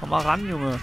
Komm mal ran, Junge.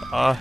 So.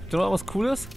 Gibt noch was Cooles?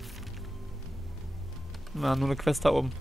Na, nur eine Quest da oben.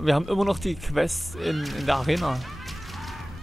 Wir haben immer noch die Quests in, in der Arena.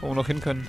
Wo wir noch hin können.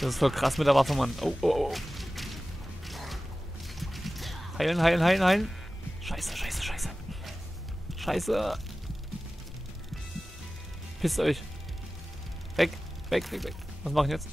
Das ist voll krass mit der Waffe, Mann. Oh, oh, oh. Heilen, heilen, heilen, heilen. Scheiße, scheiße, scheiße. Scheiße. Pisst euch. Weg, weg, weg, weg. Was machen jetzt?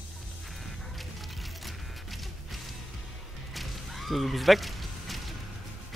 So, du bist weg.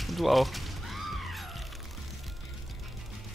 Und du auch.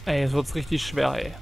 Ey, jetzt wird's richtig schwer, ey.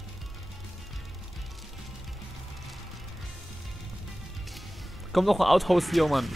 Kommt noch ein Outhouse hier, Mann.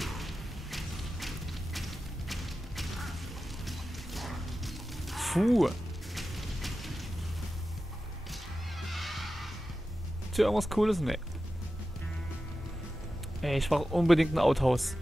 Puh. Ist hier irgendwas Cooles? Nee. Ey, ich brauche unbedingt ein Outhouse.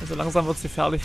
Also langsam wird es gefährlich.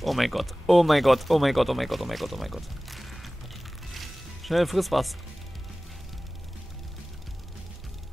Oh mein Gott. Oh mein Gott. Oh mein Gott. Oh mein Gott. Oh mein Gott. Oh mein Gott. Schnell, friss was.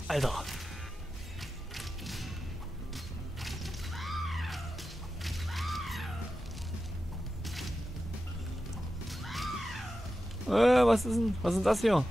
Alter. Äh, was ist denn? Was ist das hier?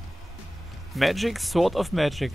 Magic Sword of Magic.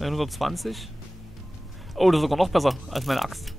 Äh, 120. Oh, das ist sogar noch besser als meine Axt.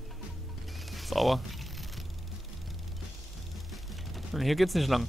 Sauber. Und hier geht's nicht lang.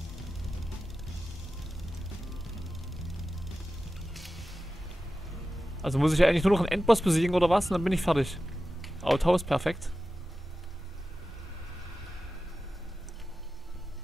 Also muss ich ja eigentlich nur noch einen Endboss besiegen oder was? Und dann bin ich fertig. Outhouse, perfekt.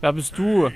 Wer bist du?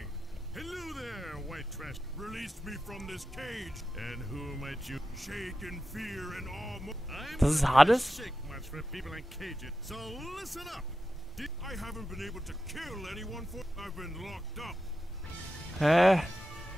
Hello there, white trash. Released me from this cage, and who might you shake in fear and awe? I'm Das ist Hades? so listen up. I haven't been able to kill anyone for I've been locked up. Hä?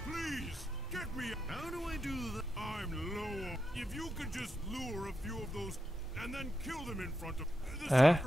Please get me. How do I do that? I'm low. If you could just lure a few of those and then kill them in front of Hä?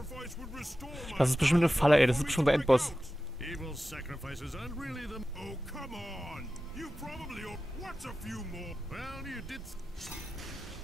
Das ist bestimmt eine Falle, ey. Das ist bestimmt der Endboss. Evil sacrifices aren't really the. Oh, come on! You probably. What's a few more? Well, you did.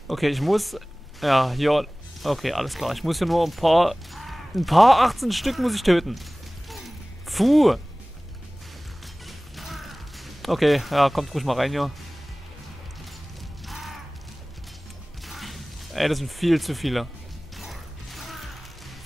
Okay, ich muss... Ja, hier... Okay, alles klar. Ich muss hier nur ein paar... Ein paar 18 Stück muss ich töten. Puh. Okay, ja, kommt ruhig mal rein hier. Ey, das sind viel zu viele.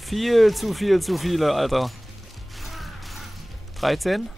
Viel zu viel zu viele, Alter. 13?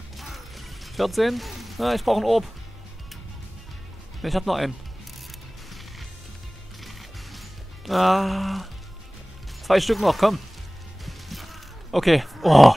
14? Na, ich brauche ein Orb. Ich hab noch einen. Ah. Zwei Stück noch, komm. Okay. Oh.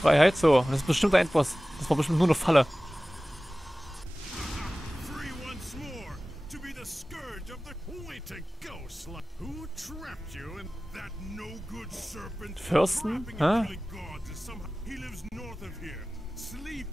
Freiheit, so. Das ist bestimmt der Endboss. Das war bestimmt nur eine Falle. Scourge of the. Go, slut. Who trapped you in that no good serpent? Fürsten?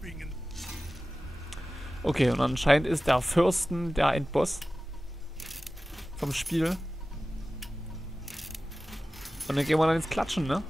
In. Okay, und anscheinend ist der Fürsten der Endboss. Vom Spiel. Und dann gehen wir dann ins Klatschen, ne?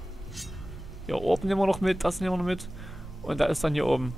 Ja, oben nehmen wir noch mit, das nehmen wir noch mit. Und da ist dann hier oben.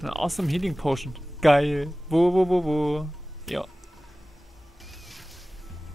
Eine Awesome Healing Potion. Geil. Wo, wo, wo, wo. Ja.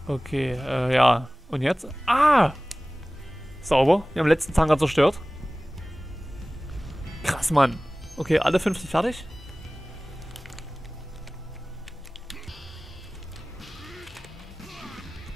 Okay, äh, ja. Und jetzt? Ah! Sauber. Wir haben den letzten Tanker zerstört. Krass, Mann. Okay, alle 50 fertig?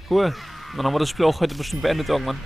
Cool. Dann haben wir das Spiel auch heute bestimmt beendet irgendwann.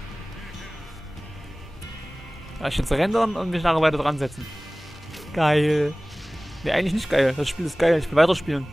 Ja, ich jetzt rendern und mich nachher weiter dran setzen. Geil. Ne, eigentlich nicht geil. Das Spiel ist geil. Ich will weiterspielen.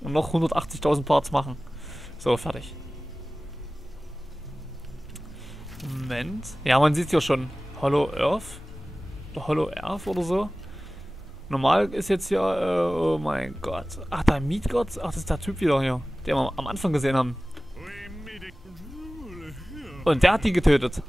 Und noch 180.000 Parts machen. So, fertig. Moment. Ja, man sieht hier schon. Hollow Earth. Hollow Earth oder so. Normal ist jetzt hier, äh, oh mein Gott. Ach, der Meatgott? Ach, das ist der Typ wieder hier, den wir am Anfang gesehen haben. Und der hat die getötet.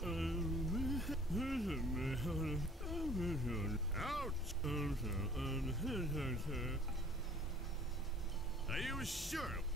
Are you sure?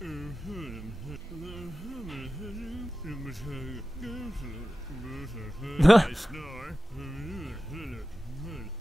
I snore.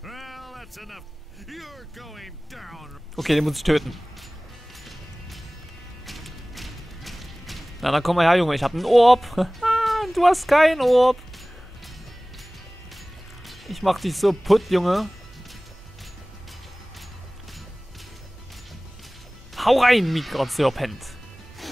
Well, that's enough. You're going down. Okay, den muss ich töten. Na, dann komm mal her, Junge. Ich hab einen Orb. du hast keinen Orb. Ich mach dich so putt, Junge. Hau rein, Mikroserpent.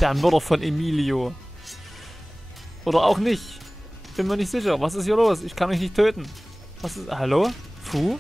Der Mörder von Emilio. Oder auch nicht. Bin mir nicht sicher. Was ist hier los? Ich kann mich nicht töten. Was ist... Hallo? Fu?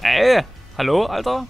Ey! Hallo, Alter?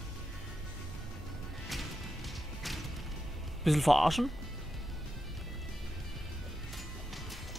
Bisschen verarschen?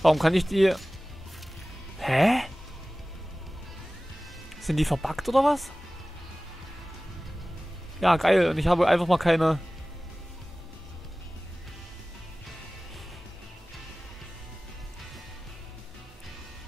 Warum kann ich die... Hä? Sind die verbuggt oder was? Ja, geil. Und ich habe einfach mal keine...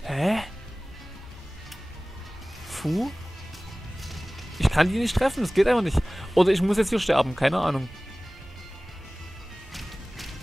Hä? Fu? Ich kann die nicht treffen, das geht einfach nicht. Oder ich muss jetzt hier sterben, keine Ahnung.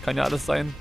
Kann ja alles sein.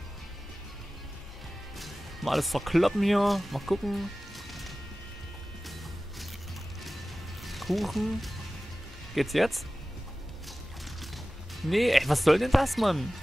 Mal alles verkloppen hier. Mal gucken. Kuchen. Geht's jetzt? Nee, ey, was soll denn das, Mann?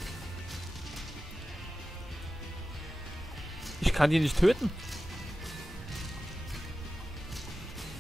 Ich kann die nicht töten.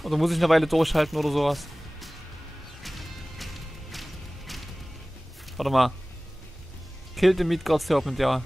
Oder muss ich eine Weile durchhalten oder sowas? Warte mal. Kill the Midgard Serpent, ja.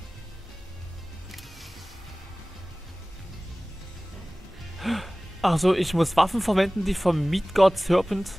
Achso, ich muss Waffen verwenden, die vom Midgard Serpent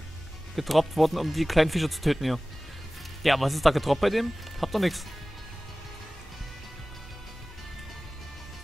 gedroppt wurden, um die kleinen Fische zu töten hier. Ja, was ist da gedroppt bei dem? Hab doch nichts.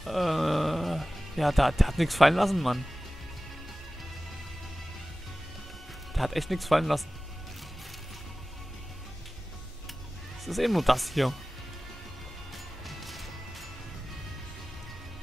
Äh, ja, der, der hat nichts fallen lassen, Mann. Der hat echt nichts fallen lassen. Es ist eben nur das hier.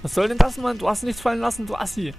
Was soll denn das, Mann? Du hast nichts fallen lassen, du Assi.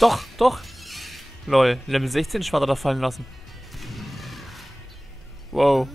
Doch, doch. Lol, Level 16 Schwerter da fallen lassen. Wow.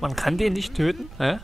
Man kann den nicht töten? Hä?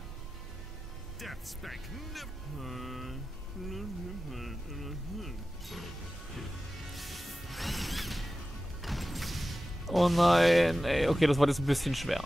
Oh nein, ey. Okay, das war jetzt ein bisschen schwer.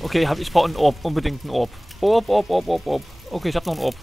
Okay, hab, ich brauche einen Orb. Unbedingt einen Orb. Orb, Orb, Orb, Orb, Orb. Okay, ich hab noch einen Orb.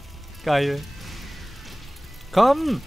Geil. Komm!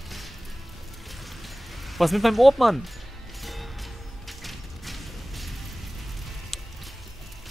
Was mit meinem Orb, Mann?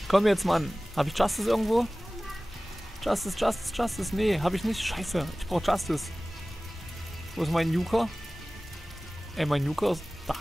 Komm jetzt, Mann. Hab ich Justice irgendwo? Justice, Justice, Justice. Nee, hab ich nicht. Scheiße. Ich brauche Justice. Wo ist mein Nuker? Ey, mein Nuker ist da.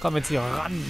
Komm jetzt hier ran.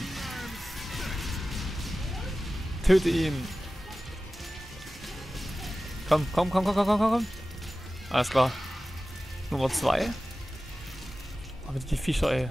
Töte ihn. Komm, komm, komm, komm, komm, komm, komm. Alles klar. Nummer zwei. Aber die Viecher, ey.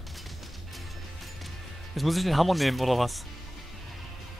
Jetzt muss ich den Hammer nehmen, oder was?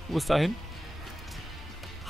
Wo ist da hin?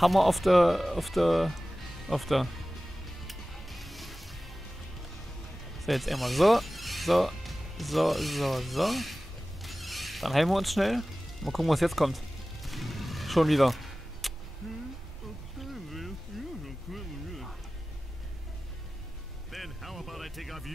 Hammer auf der, auf der, auf der. So, jetzt einmal so, so, so, so, so. Dann heilen wir uns schnell. Mal gucken, was jetzt kommt. Schon wieder.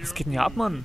Was geht denn hier ab, Mann?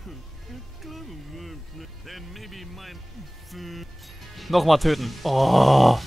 Nochmal töten. Oh.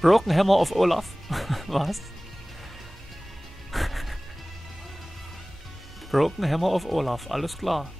Broken Hammer of Olaf. Was? Broken Hammer of Olaf. Alles klar.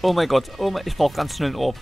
Oh mein Gott. Oh mein, ich brauche ganz schnell einen Orb.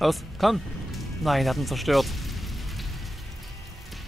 Los, komm. Nein, der hat ihn zerstört.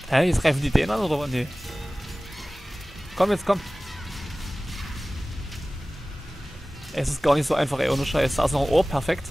Hä, jetzt greifen die den an oder was? Nee. Komm jetzt, komm. Es ist gar nicht so einfach, ey, ohne Scheiß. Da ist noch ein Ohr, perfekt.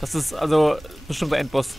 Das ist also bestimmt der Endboss.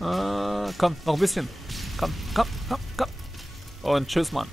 Äh, komm, noch ein bisschen. Komm, komm, komm, komm. Und tschüss, Mann.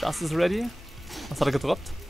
Justice ready. Was hat er gedroppt?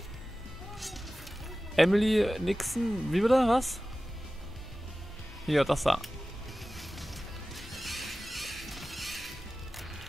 Emily Nixon. Wie bitte? Was? Hier, das da.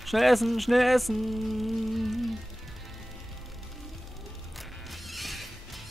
Schnell essen, schnell essen.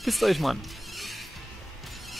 Pisst euch, Mann.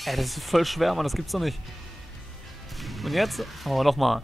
Ey, das ist voll schwer, Mann. Das gibt's doch nicht. Und jetzt? Oh, nochmal.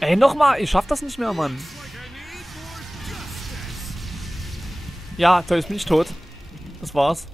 Ey, nochmal. Ich schaff das nicht mehr, Mann. Ja, toll, jetzt bin ich tot. Das war's.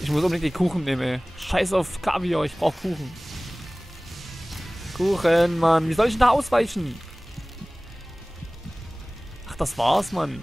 Ich muss unbedingt die Kuchen nehmen, ey. Scheiß auf Kaviar, ich brauch Kuchen. Kuchen, Mann. Wie soll ich denn da ausweichen? Ach, das war's, Mann.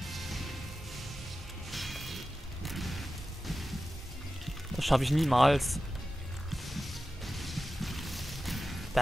Das schaffe ich niemals.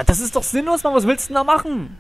Das ist doch sinnlos, Mann. Was willst du denn da machen?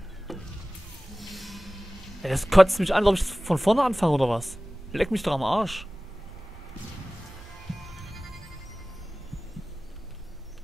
Ey, das kotzt mich an, ob ich von vorne anfange oder was? Leck mich doch am Arsch.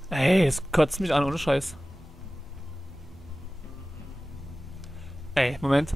Ey, es kotzt mich an, ohne Scheiß. Ey, Moment.